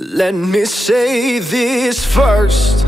Let me say this first.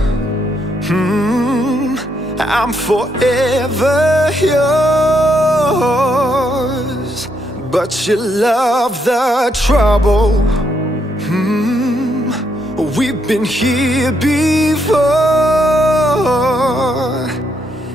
Hmm, I'm forever yours. But you love the trouble. Hmm, we've been here before.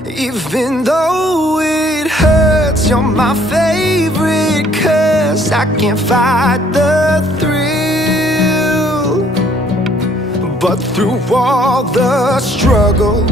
Even though it hurts, you're my favorite curse. I can't fight the thrill. But through all the struggle,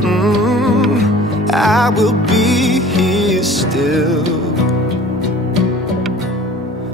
mm, I will be here still.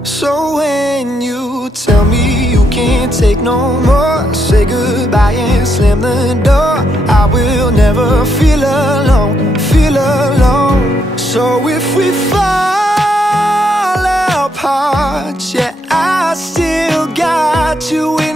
So when you tell me you can't take no more, say goodbye and slam the door. I will never feel alone, feel alone. So if we fall apart, yeah, I still got you.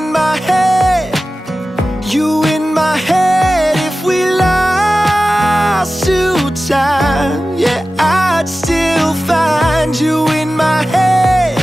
You in my head if we lost to time. Yeah, I'd still find you in my head.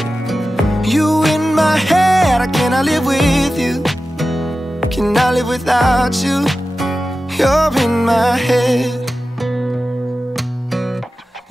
You in my head. I cannot live with you. Cannot live without you. You're in my head.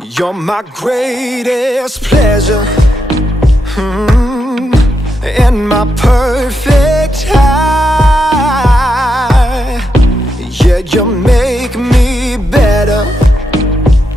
You're my greatest pleasure. Make me better,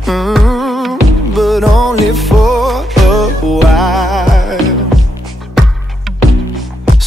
Mm, but only for a while.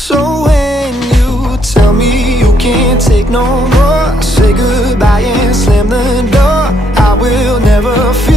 So when you tell me you can't take no more, say goodbye and slam the door. I will never feel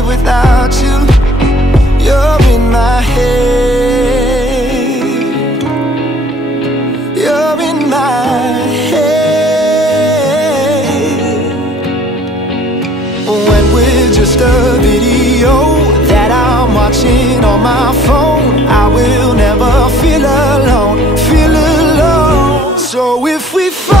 watching on my phone, I will never feel alone, feel alone. So if we fall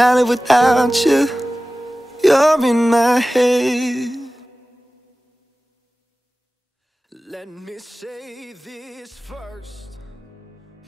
Cannot live without you. You're in my head. Let me say this first.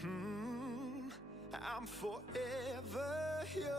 Hmm, I'm forever yours.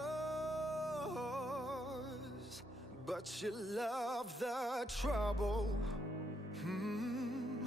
But you love the trouble. Hmm,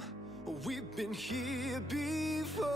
we've been here before.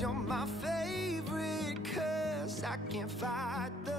You're my favorite curse. I can't fight the